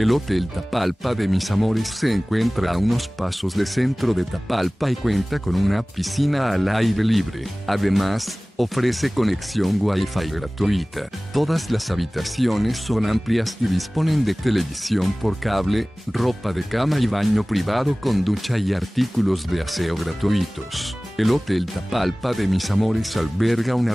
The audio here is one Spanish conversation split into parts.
El Hotel Tapalpa de Mis Amores se encuentra a unos pasos de centro de Tapalpa y cuenta con una piscina al aire libre. Además, ofrece conexión Wi-Fi gratuita. Todas las habitaciones son amplias y disponen de televisión por cable, ropa de cama y baño privado con ducha y artículos de aseo gratuitos. El Hotel Tapalpa de Mis Amores alberga una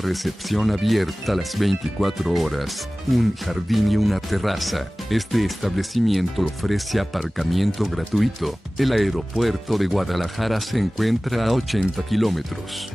recepción abierta a las 24 horas, un jardín y una terraza. Este establecimiento ofrece aparcamiento gratuito. El aeropuerto de Guadalajara se encuentra a 80 kilómetros.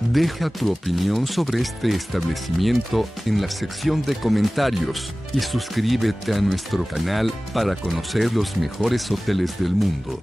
Deja tu opinión sobre este establecimiento en la sección de comentarios y suscríbete a nuestro canal para conocer los mejores hoteles del mundo.